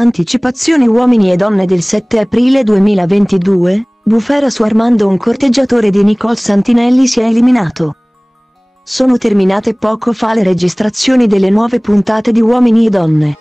Anticipazioni uomini e donne del 7 aprile 2022, bufera su Armando un corteggiatore di Nicole Santinelli si è eliminato. Sono terminate poco fa le registrazioni delle nuove puntate di Uomini e Donne.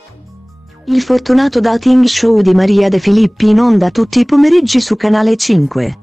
Il fortunato dating show di Maria De Filippi in onda tutti i pomeriggi su Canale 5.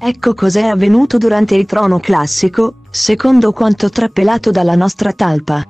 Ecco cos'è avvenuto durante il trono classico, secondo quanto trappelato dalla nostra talpa.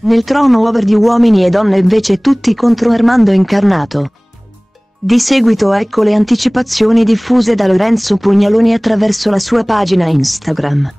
Nel trono over di uomini e donne invece tutti contro Armando Incarnato. Di seguito ecco le anticipazioni diffuse da Lorenzo Pugnaloni attraverso la sua pagina Instagram.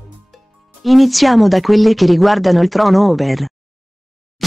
Iniziamo da quelle che riguardano il trono over.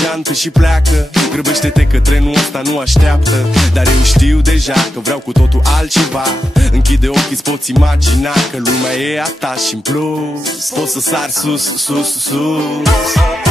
Geantă și pleacă Grăbește-te că trenul ăsta nu așteaptă Dar eu știu deja că vreau cu totul altceva Închide ochii, îți poți imagina Că lumea e a ta și în plus Poți să sari sus, sus, sus